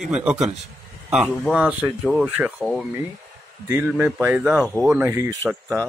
एक मिनट ఒక్క నిమిషం हाँ जुबा से जोश कौमी दिल में पैदा हो नहीं सकता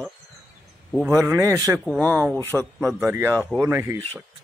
उभरने से कुआं उसत में दरिया हो नहीं सकता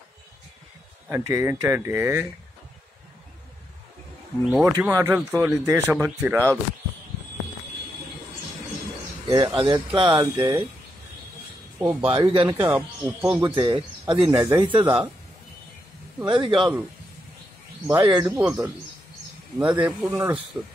అంటే ఏంటంటే నోటి మాటలతో దేశభక్తి రాదు ఏ- అది ఎట్లా అంటే ఓ బావి కనుక ఉప్పొంగితే అది నది అవుతుందా నది కాదు బావి ఎండిపోతుంది నది ఎప్పుడు నడుస్తుంది.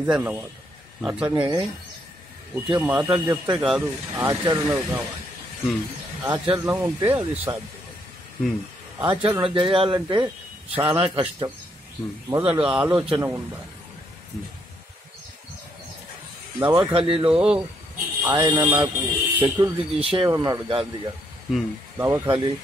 ఇదన్నమాట. అట్లనే ఒకే మాటలు చెప్తే కాదు ఆచరణ కావాలి. ఆచరణ ఉంటే అది సాధ్యం. ఆచరణ చేయాలంటే చాలా కష్టం. మొదలు ఆలోచన ఉండాలి. నవఖలిలో ఆయన నాకు సెక్యూరిటీ తీసేయమన్నాడు గాంధీ గారు. నవఖలి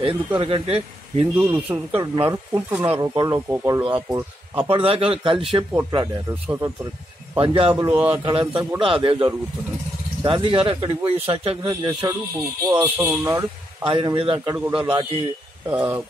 ఎందుకనకంటే హిందువులు చురుక నరుక్కుంటున్నారు ఒకళ్ళు ఒక్కొక్కళ్ళు. అప్పుడు అప్పటిదాకా కలిసే పోట్లాడారు. స్వతంత్రం పంజాబ్లో అక్కడంతా కూడా అదే జరుగుతుంది. గాంధీ గారు అక్కడికి పోయి సత్యాగ్రహం చేశాడు. ఉపవాసం ఉన్నాడు. ఆయన మీద అక్కడ కూడా లాఠీ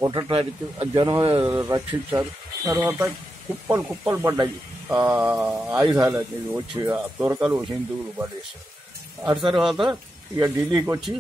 కొట్టడానికి జనం రక్షించారు. తర్వాత కుప్పలు కుప్పలు పడ్డాయి. ఆయుధాలు ఆయుధాలన్నీ వచ్చి దొరకలు హిందువులు పడేశారు. ఆ తర్వాత ఇక ఢిల్లీకి వచ్చి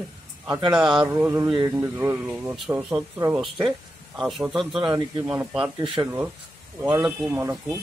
అక్కడ ఆరు రోజులు ఎనిమిది రోజులు స్వతంత్రం వస్తే ఆ స్వతంత్రానికి మన పార్టీషన్లో వాళ్ళకు మనకు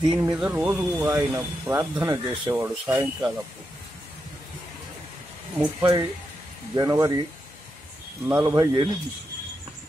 దీని మీద రోజు ఆయన ప్రార్థన చేసేవాడు సాయంకాలపు ముప్పై జనవరి నలభై ఎనిమిది.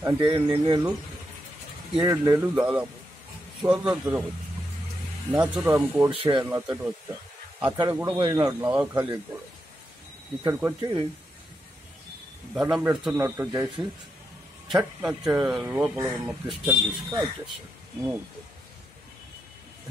అంటే ఎన్ని నెలలు? ఏడు నెలలు దాదాపు. స్వాతంత్రం వచ్చి నాచురామ్ గోడ్సే అన్న అతడు వచ్చాడు. అక్కడ కూడా పోయినాడు నవాఖాళీకి ఇక్కడికి వచ్చి దండం పెడుతున్నట్టు చేసి చట్ నచ్చ లోపల ఉన్న పిస్టల్ తీసి కాల్ చేశాడు. మూడు.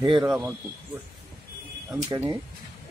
హే పుట్టుబడి అందుకని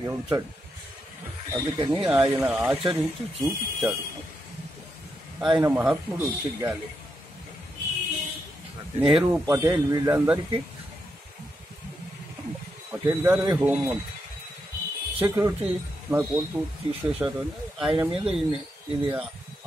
ఉంచండి. అందుకని ఆయన ఆచరించి చూపించాడు. ఆయన మహాత్ముడు సిగ్గాలి నెహ్రూ పటేల్ వీళ్ళందరికీ పటేల్ గారే హోంమంత్రి సెక్యూరిటీ నాకు వద్దు తీసేశారని ఆయన మీద ఈయన ఇది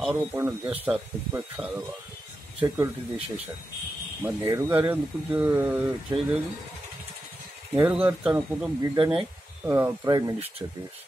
ఆరోపణలు చేస్తారు ప్రతిపక్షాల వాళ్ళు. సెక్యూరిటీ తీసేశారు. మరి నెహ్రూ గారు ఎందుకు చేయలేదు? నెహ్రూ గారు తన కుటుంబ బిడ్డనే ప్రైమ్ మినిస్టర్ చేశారు.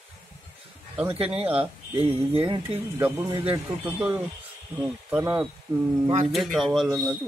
అందుకని ఇదేంటి డబ్బు మీద ఎట్టుంటుందో తన ఇదే కావాలన్నది